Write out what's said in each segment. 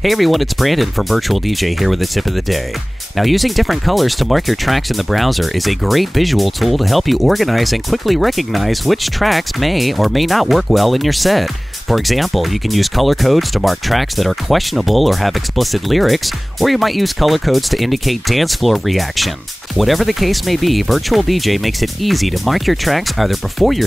Hey everyone, it's Brandon from Virtual DJ here with the tip of the day. Now, using different colors to mark your tracks in the browser is a great visual tool to help you organize and quickly recognize which tracks may or may not work well in your set. For example, you can use color codes to mark tracks that are questionable or have explicit lyrics, or you might use color codes to indicate dance floor reaction. Whatever the case may be, Virtual DJ makes it easy to mark your tracks either before your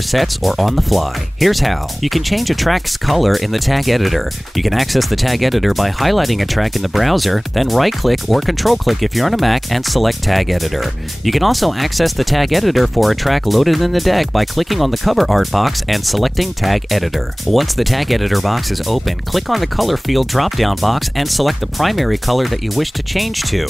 sets or on the fly. Here's how. You can change a track's color in the tag editor. You can access the tag editor by highlighting a track in the browser, then right-click or control-click if you're on a Mac and select Tag Editor. You can also access the tag editor for a track loaded in the deck by clicking on the cover art box and selecting Tag Editor. Once the tag editor box is open, click on the color field drop-down box and select the primary color that you wish to change to.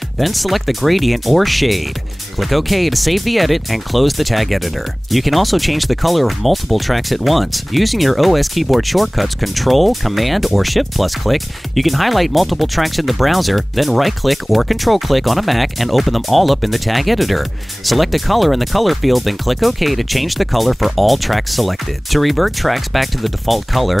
Then select the gradient or shade. Click OK to save the edit and close the tag editor. You can also change the color of multiple tracks at once. Using your OS keyboard shortcuts Control, Command, or Shift plus click, you can highlight multiple tracks in the browser, then right click or control click on a Mac and open them all up in the tag editor. Select a color in the color field, then click OK to change the color for all tracks selected. To revert tracks back to the default color,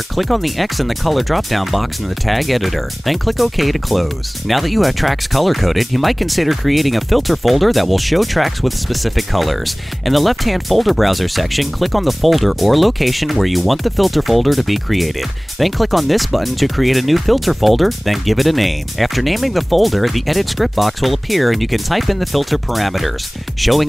click on the X in the color drop-down box in the tag editor, then click OK to close. Now that you have tracks color coded, you might consider creating a filter folder that will show tracks with specific colors. In the left-hand folder browser section, click on the folder or location where you want the filter folder to be created. Then click on this button to create a new filter folder, then give it a name. After naming the folder, the edit script box will appear and you can type in the filter parameters. Showing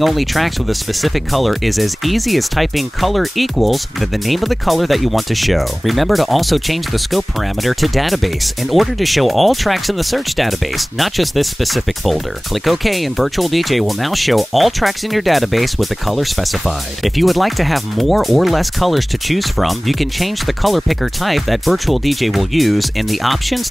only tracks with a specific color is as easy as typing color equals the name of the color that you want to show. Remember to also change the scope parameter to database in order to show all tracks in the search database, not just this specific folder. Click OK and Virtual DJ will now show all tracks in your database with the color specified. If you would like to have more or less colors to choose from, you can change the color picker type that Virtual DJ will use in the Options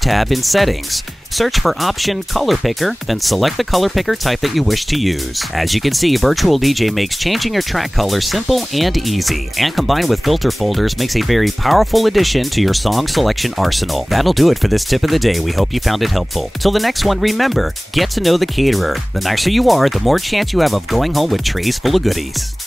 tab in Settings. Search for option color picker, then select the color picker type that you wish to use. As you can see, Virtual DJ makes changing your track color simple and easy, and combined with filter folders makes a very powerful addition to your song selection arsenal. That'll do it for this tip of the day. We hope you found it helpful. Till the next one, remember, get to know the caterer. The nicer you are, the more chance you have of going home with trays full of goodies.